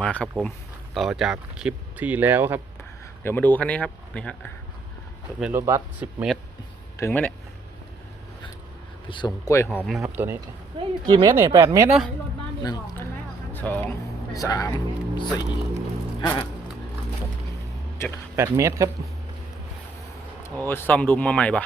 มาครับผมต่อจากคลิปที่แล้วครับ เดี๋ยวมาดูคันนี้ครับนี่ฮะเป็นรถบัสสิบเมตร ถึงไหมเนี่ยไปส่งกล้วยหอมนะครับ ตัวนี้ กี่เมตรเนี่ยแปดเมตรนะหนึ่งสองสามสี่ห้าเจ็ดแปดเมตรครับ โอ้ซ่อมดุมมาใหม่ปะ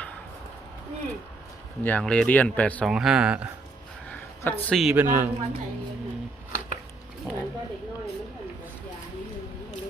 อย่างเรเดียนแปดสองห้าคัดซี่เป็นเลย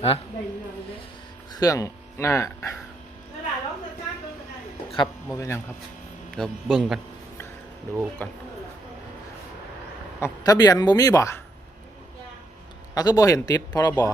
ฮะเครื่องหน้าครับบ่เป็นยังครับ เดี๋ยวเบิ่งกันดูกันเอาทะเบียนบ่มีบ่เอาคือบ่เห็นติดพรบบ่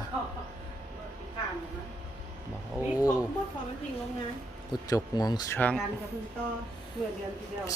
โอ้มีของหมดของมันจริงลงนะกระจกงวงช้าง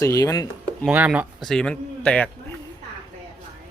สีมันมองงามเนาะ สีมันแตก ไม่มีตากแดดหลาย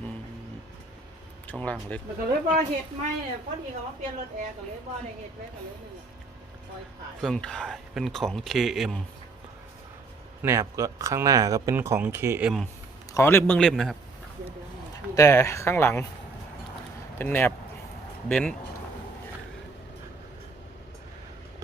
อืม ช่องล่างเล็กมันก็เลยบ่เฮ็ดไม่เนี่ยพอดีเขามาเปลี่ยนรถแอร์ก็เลยบ่ได้เฮ็ดไว้ก็เลยนึงปล่อยขายเครื่องถ่ายเป็นของ KM แหนบก็ข้างหน้าก็เป็นของ KM ขอเล็บเบื้องเล็บนะครับแต่ข้างหลังเป็นแหนบเบนซ์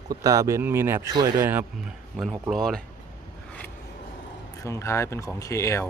กุตาเบนซ์มีแหนบช่วยด้วยนะครับ เหมือนหกล้อเลย ช่วงท้ายเป็นของ KL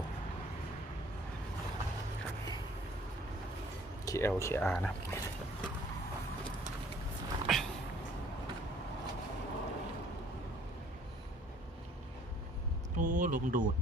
KL KR นะครับโอ้ลมดูด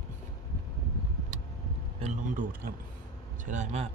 เป็นลมดูดครับ ใช้ได้มาก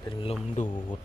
เป็นลมดูด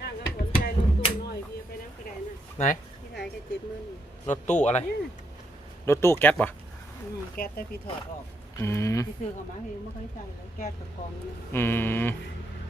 ย่างก็สนใจรถตู้น้อยพี่เอาไปน้ำกระไดน่ะ ไหนพี่ขายแค่ เจ็ดหมื่นรถตู้อะไรเนี่ยรถตู้แก๊สป่ะอืมแก๊สแต่พี่ถอดออกอืมพี่ซื้อเข้ามาพี่ไม่ค่อยใช้แล้วแก๊สกับกองนี่อืม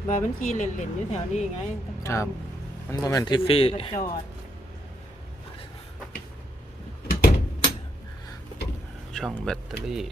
บาบัญชีเหล่นๆอยู่แถวนี้ไงครับ มันโมเมนทิฟฟี่ก็จอดช่องแบตเตอรี่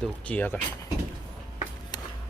ดูเกียร์ก่อน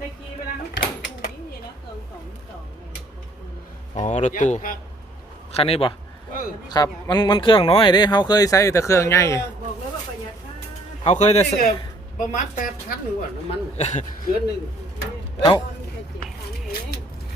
ตะกี้เวลาเขาส่งคูยิ่งดีนะเติมสองสองเลยอ๋อรถตู้คันนี้ป่ะ ครับมันมันเครื่องน้อยเด้เขาเคยใช้แต่เครื่องใหญ่บอกเลยว่าประหยัดมากเขาเคยแต่ นี่ก็ประมาณแปดพันหนึ่งวันมันเดือนหนึ่งเขาตอนแค่เจ็ดครั้งเอง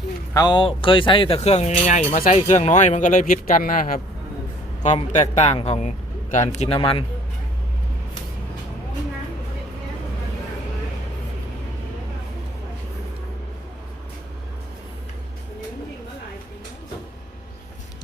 อืมเขาเคยใช้แต่เครื่องใหญ่ๆมาใช้เครื่องน้อยมันก็เลยผิดกันนะครับ ความแตกต่างของการกินน้ำมัน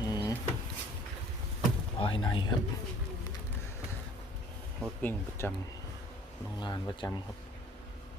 อืมภายในครับ รถวิ่งประจำโรงงานประจำครับ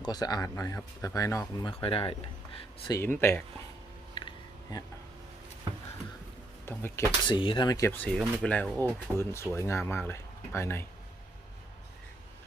ก็สะอาดหน่อยครับ แต่ภายนอกมันไม่ค่อยได้ สีมันแตก เนี่ย ต้องไปเก็บสี ถ้าไม่เก็บสีก็ไม่เป็นไร โอ้พื้นสวยงามมากเลย ภายใน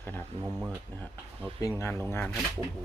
ขนาดงมมืดนะฮะ รถวิ่งงานโรงงานครับ โอ้โห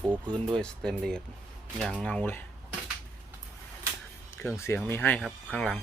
ปูพื้นด้วยสเตนเลสอย่างเงาเลย เครื่องเสียงมีให้ครับข้างหลัง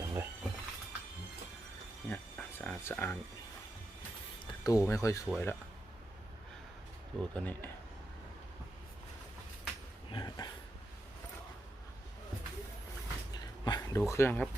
สียงเลย เนี่ยสะอาดสะอาดตู้ไม่ค่อยสวยแล้วตู้ตัวนี้มาดูเครื่องครับ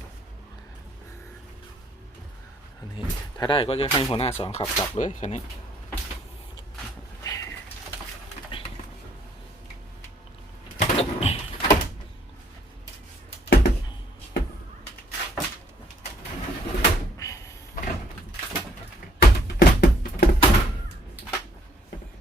อันนี้ถ้าได้ก็จะให้หัวหน้าสองขับกลับเลยคันนี้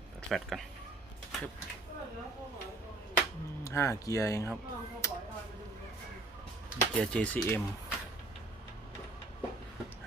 เปิดแฟลชกันชึบอืม ห้าเกียร์เองครับ เกียร์ JCM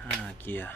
ห้าเกียร์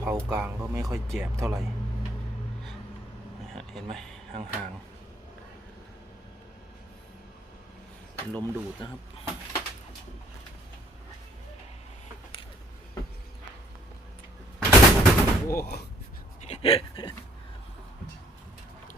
เผากลางก็ไม่ค่อยเจ็บเท่าไหร่เห็นไหมห่างๆลมดูดนะครับ โอ้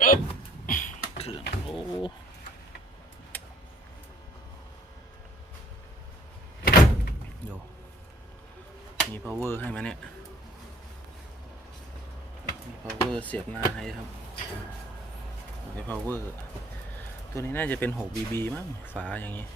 อึ๊บเครื่องโอ้โยมี power ให้ไหมเนี่ย มี power เสียบหน้าให้ครับมี power ตัวนี้น่าจะเป็น 6BB มั้งฝาอย่างนี้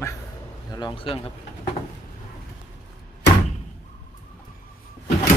มา เดี๋ยวลองเครื่องครับโอ้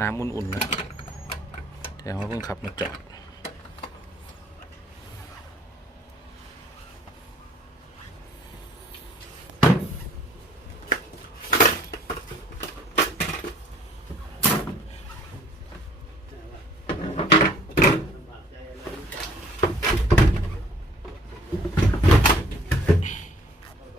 น้ำอุ่นๆนะแต่ว่าเพิ่งขับมาจอด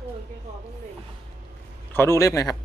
เออแกขอเพิ่งเล่น ขอดูเล็บหน่อยครับ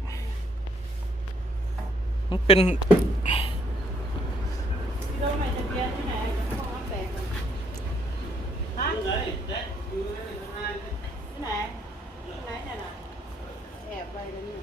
มันเป็นพี่โดนไหนจะเปลี่ยนที่ไหนจะเข้ามาแปลกเลยฮะที่ไหนที่ไหนเนี่ยนะแอบไปแล้วนี่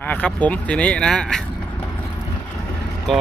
มาครับผมทีนี้นะฮะก็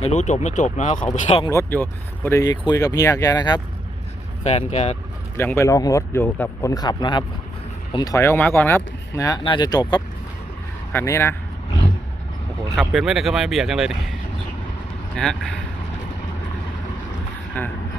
ไม่รู้จบไม่จบนะครับเขาไปลองรถอยู่พอดีคุยกับเฮียแกนะครับ แฟนแกยังไปลองรถอยู่กับคนขับนะครับ ผมถอยออกมาก่อนครับนะฮะน่าจะจบครับคันนี้นะโอ้โหขับเป็นไม่ได้ขึ้นมาเบียดจังเลยนี่นะฮะ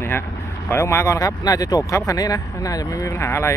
นี่ฮะถอยออกมาก่อนครับ น่าจะจบครับคันนี้นะน่าจะไม่มีปัญหาอะไร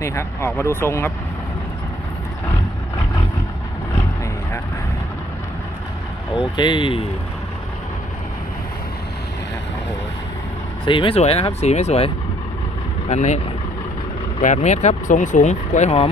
นี่ครับออกมาดูทรงครับนี่ฮะโอเคนี่ฮะโอ้โห สีไม่สวยนะครับ สีไม่สวย อันนี้แปดเมตรครับ ทรงสูงกล้วยหอม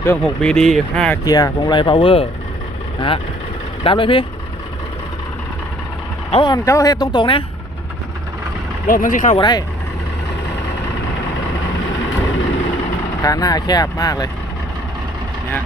เครื่อง 6BD 5 เกียร์พวงมาลัยพาวเวอร์นะฮะดับเลยพี่ เอาอ่อนเจ้าเฮ็ดตรงๆนะรถมันสิเข้าบ่ได้คานหน้าแคบมากเลยเนี่ย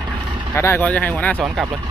ถ้าได้ก็จะให้หัวหน้าสอนกลับเลย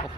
โอ้โห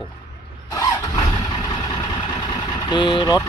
คือรถ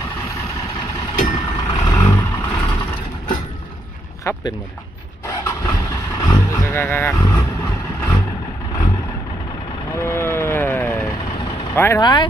ครับเป็นหมดเลยเอ้ยถอยถอย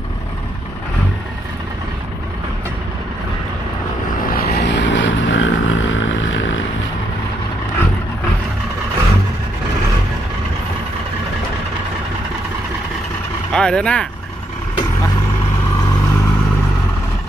ไปเดินหน้า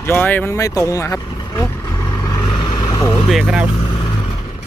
ไป ยอยมันไม่ตรงนะครับ โอ้โหเบรกขนาด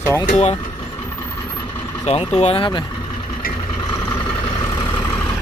สองตัวสองตัวนะครับเนี่ย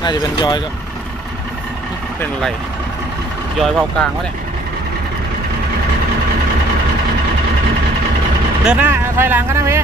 น่าจะเป็นยอยก็ เป็นอะไร ยอยเบากลางวะเนี่ย เดินหน้าถอยหลังกันนะพี่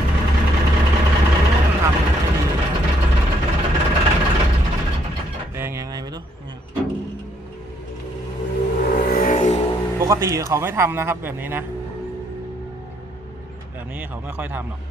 ติเขาไม่ทำนะครับ แบบนี้นะ แบบนี้เขาไม่ค่อยทำหรอก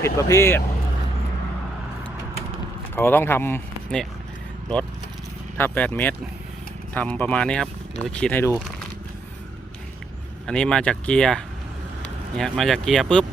ผิดประเภท เขาต้องทำเนี่ยรถถ้า 8 เมตรทำประมาณนี้ครับ เดี๋ยวขีดให้ดู อันนี้มาจากเกียร์เนี่ยมาจากเกียร์ปุ๊บ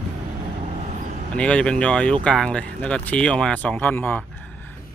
อันนี้ก็จะเป็นยอยลูกกลางเลย แล้วก็ชี้ออกมาสองท่อนพอ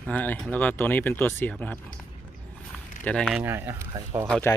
นะฮะนี่แล้วก็ตัวนี้เป็นตัวเสียบนะครับ จะได้ง่ายๆอะใครพอเข้าใจ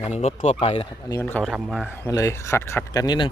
งานรถทั่วไปนะครับ อันนี้มันเขาทำมามันเลยขัดขัดกันนิดนึง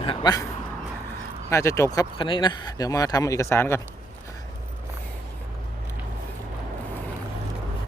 นะฮะมาน่าจะจบครับคันนี้นะ เดี๋ยวมาทำเอกสารก่อน